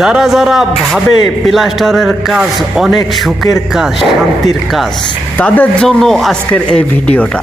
যারা যারা ভাবে প্লাস্টারের কাজ অনেক সুখের কাজ, শান্তির কাজ, তাদের জন্য আজকের এই ভিডিওটা।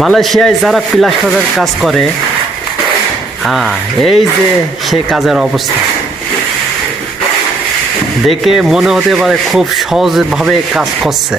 মালয়েশিয়ায় যারা প্লাস্টারের কাজ করে হ্যাঁ এই যে সে কাজের অবস্থা। দেখে মনে হতে পারে খুব সহজভাবে কাজ করছে।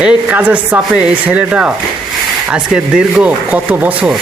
এই কাজের চাপে এই ছেলেটা আজকে দীর্ঘ কত বছর?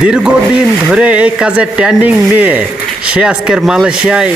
দীর্ঘদিন ধরে এই কাজে ট্রেনিং নিয়ে সে আজকের মালয়েশিয়ায়